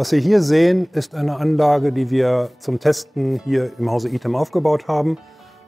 Was Sie hier sehen, ist eine Anlage, die wir zum Testen hier im Hause ITEM aufgebaut haben.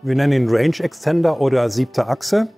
Wir nennen ihn Range Extender oder siebte Achse.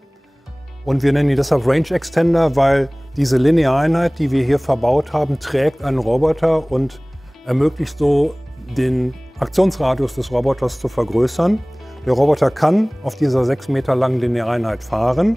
Und wir nennen ihn deshalb Range Extender, weil diese Lineareinheit, die wir hier verbaut haben, trägt einen Roboter und ermöglicht so den Aktionsradius des Roboters zu vergrößern. Der Roboter kann auf dieser 6 Meter langen Lineareinheit fahren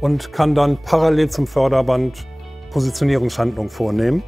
und kann dann parallel zum Förderband Positionierungshandlungen vornehmen.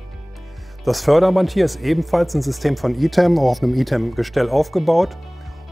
Das Förderband hier ist ebenfalls ein System von ITEM, auch auf einem ITEM-Gestell aufgebaut.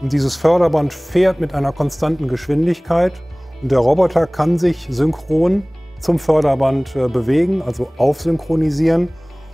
Und dieses Förderband fährt mit einer konstanten Geschwindigkeit und der Roboter kann sich synchron zum Förderband äh, bewegen, also aufsynchronisieren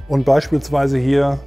und beispielsweise hier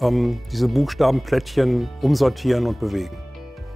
ähm, diese Buchstabenplättchen umsortieren und bewegen.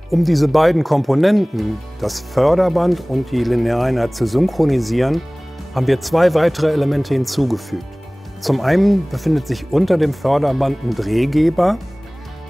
Um diese beiden Komponenten, das Förderband und die Lineareinheit zu synchronisieren, haben wir zwei weitere Elemente hinzugefügt. Zum einen befindet sich unter dem Förderband ein Drehgeber,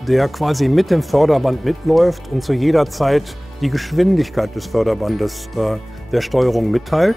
der quasi mit dem Förderband mitläuft und zu jeder Zeit die Geschwindigkeit des Förderbandes äh, der Steuerung mitteilt.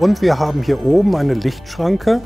Und wir haben hier oben eine Lichtschranke,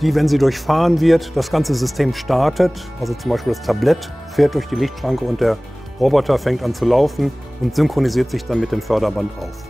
die, wenn sie durchfahren wird, das ganze System startet. Also zum Beispiel das Tablett fährt durch die Lichtschranke und der Roboter fängt an zu laufen und synchronisiert sich dann mit dem Förderband auf.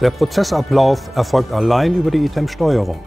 Der Prozessablauf erfolgt allein über die ITEM-Steuerung.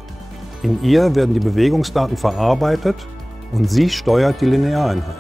In ihr werden die Bewegungsdaten verarbeitet und sie steuert die Lineareinheit.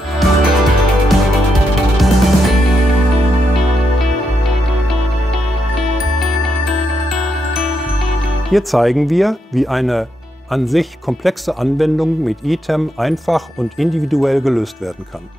Hier zeigen wir, wie eine an sich komplexe Anwendung mit ITEM einfach und individuell gelöst werden kann.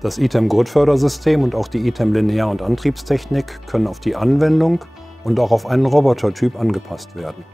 Das ITEM Grundfördersystem und auch die ITEM Linear- und Antriebstechnik können auf die Anwendung und auch auf einen Robotertyp angepasst werden.